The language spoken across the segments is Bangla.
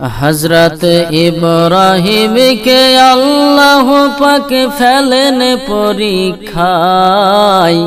হজরত ইব্রাহিমকে আল্লাহ পাক ফেলেন পরীক্ষায়।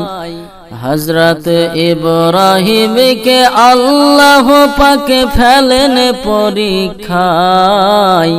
হজরত ইব্রাহিমকে আল্লাহ পাক ফেলেন পরীক্ষায়।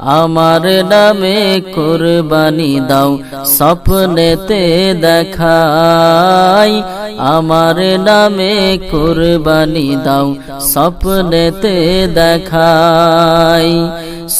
আমার নামে কুরবানি দাও, স্বপ্নেতে দেখাই। আমার নামে কুরবানি দাও, স্বপ্নেতে দেখাই।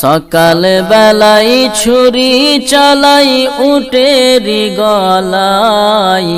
সকাল বেলাই ছুরি চালাই, উটেরি গলাই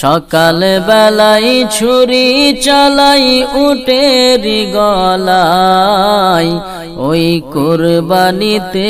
সকাল বেলায় ছুরি চালাই, উটেরি গলাই ওই কুরবানিতে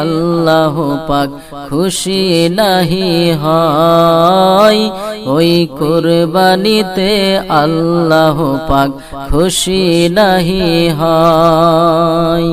আল্লাহ পাক খুশি নাহি হয়। ওই কুরবানিতে আল্লাহ পাক খুশি নাহি হয়।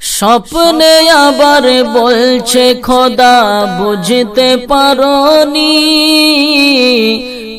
স্বপ্নে আবার বলছে, খোদা, বুঝতে পারনি।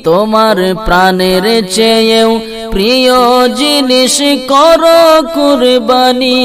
তোমার প্রাণের চেয়েও প্রিয় জিনিস করো কুরবানি।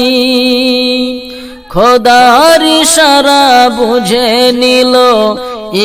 খোদার সারা বুঝে নিল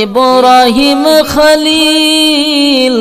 ইব্রাহিম খলিল।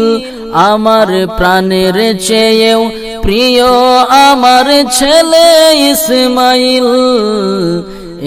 আমার প্রাণের চেয়েও প্রিয় আমার ছেলে ইসমাইল।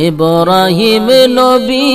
ইব্রাহিম নবী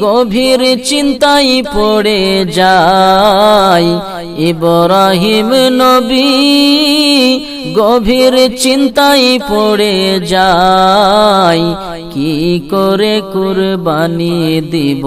গভীর চিন্তায় পড়ে যায়। ইব্রাহিম নবী গভীর চিন্তায় পড়ে যায়। কি করে কুরবানি দিব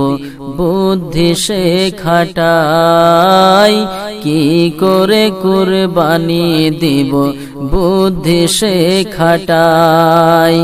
বুদ্ধি সে খাটাই কি করে কুরবানি দিব বুদ্ধি সে খাটাই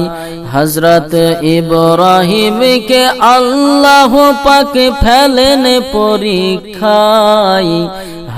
হজরত ইব্রাহিমকে আল্লাহ পাক ফেলেন পরীক্ষায়।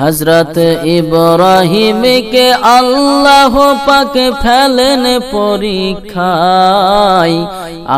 হজরত ইব্রাহিমকে আল্লাহ পাক ফেলেন পরীক্ষায়।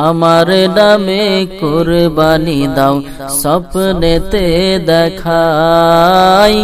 আমার নামে কুরবানি দাও, স্বপ্নেতে দেখাই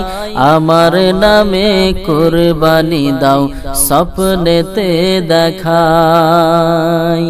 আমার নামে কুরবানি দাও, স্বপ্নেতে দেখাই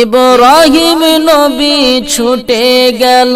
ইব্রাহিম নবী ছুটে গেল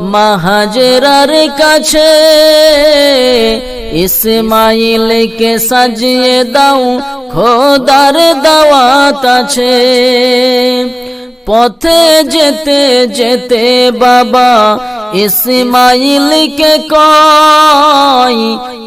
মাহাজেরার কাছে ইসমাইলকে সাজিয়ে দাও, খোদার দাওয়াত আছে। পথে যেতে যেতে বাবা ইসমাইলকে কয়,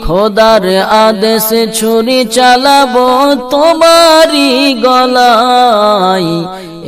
খোদার আদেশ ছুরি চালাবো তোমারি গলায়।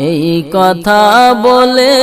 এই কথা বলে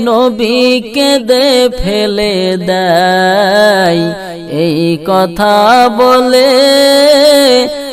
নবীকে দে ফেলে দেয়। এই কথা বলে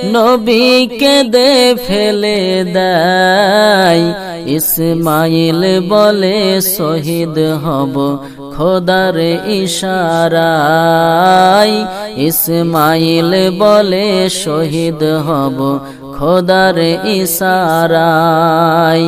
নবীকে দে ফেলে দেয়। ইসমাইল বলে, শহীদ হব খোদার ইশারায়। ইসমাইল বলে, শহীদ হব খোদার ইশারায়।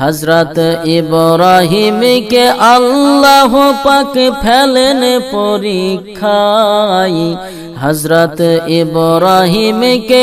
হজরত ইব্রাহিমকে আল্লাহ পাক ফেলেন পরীক্ষায়। হজরত ইব্রাহিমকে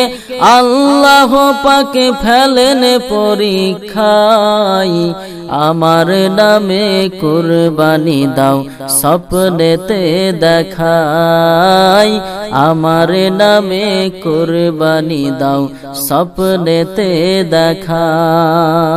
আল্লাহ পাক ফেলেন পরীক্ষায়, আমার নামে কুরবানি দাও, স্বপ্নেতে দেখাই আমার নামে কুরবানি দাও, স্বপ্নেতে দেখাই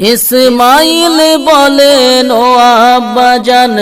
ইসমাইল বলেন ও আব্বাজান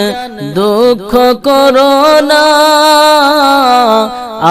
দুঃখ করো না।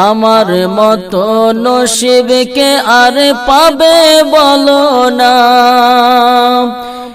আমার মতো নসিবকে আর পাবে বলো না।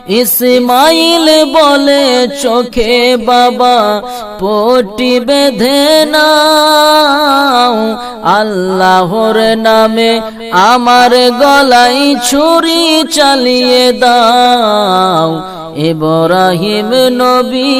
ইসমাইল বলে, চোখে বাবা পটি বেঁধে নাও। আল্লাহর নামে আমার গলাই ছুরি চালিয়ে দাও। ইব্রাহিম নবী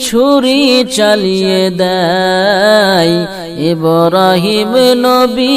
ছুরি চালিয়ে দেয়। ইব্রাহিম নবী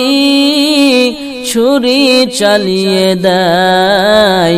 ছুরি চালিয়ে দেয়।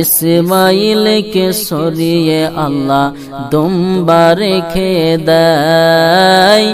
ইসমাইলকে সরিয়ে আল্লাহ দুম্বা রেখে দেয়।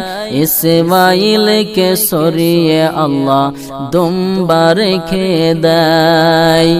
ইসমাইলকে সরিয়ে আল্লাহ দুম্বা রেখে দেয়।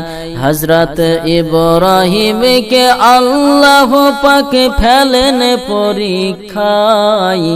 হজরত ইব্রাহিমকে আল্লাহ পাকে ফেলেন পরীক্ষায়।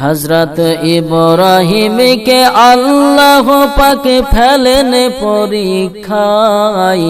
হজরত ইব্রাহিমকে আল্লাহ পাকে ফেলেন পরীক্ষায়,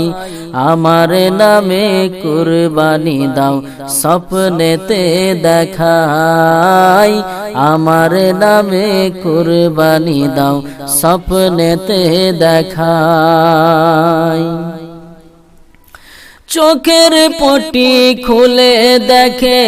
আমার নামে কুরবানি দাও, স্বপ্নেতে দেখাই আমার নামে কুরবানি দাও, স্বপ্নেতে দেখাই চোখের পটি খুলে দেখে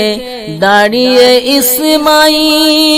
দাঁড়িয়ে ইসমাইল,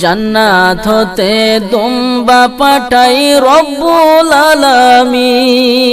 জান্নাত হতে দুম্বা পাঠাই রব্বুল আলামিন।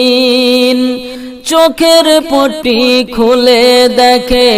চোখের পটি খুলে দেখে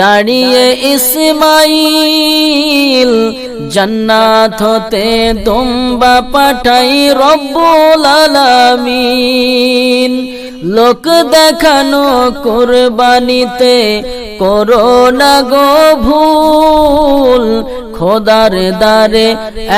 দাঁড়িয়ে ইসমাইল, জান্নাত হতে দুম্বা পাঠাই রব্বুল আলামিন। লোক দেখানো কোরবানিতে করোনা গো ভুল, খোদার দারে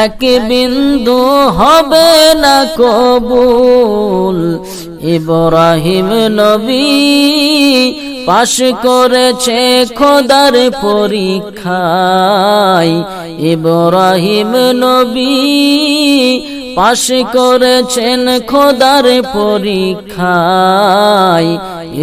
এক বিন্দু হবে না কবুল। ইব্রাহিম নবী পাশ করেছে খোদার পরীক্ষায়। ইব্রাহিম নবী পাশ করেছেন খোদার পরীক্ষায়।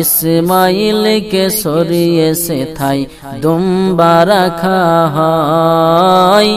ইসমাইলকে সরিয়ে সে থাই দুম্বা রাখা হয়।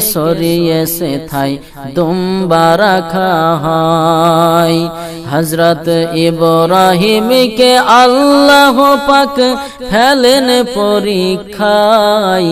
সরিয়ে সে থাই দুম্বা রাখা হয়। হজরত ইব্রাহিমকে আল্লাহ পাক ফেলেন পরীক্ষায়।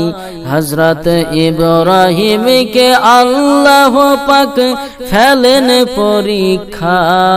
হজরত ইব্রাহিমকে আল্লাহ পাক ফেলেন পরীক্ষায়।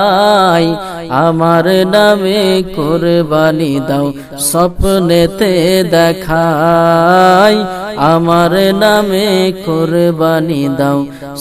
আমার নামে কোরবানি দাও, স্বপ্নেতে দেখাই আমার নামে কোরবানি দাও,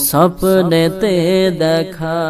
স্বপ্নেতে দেখা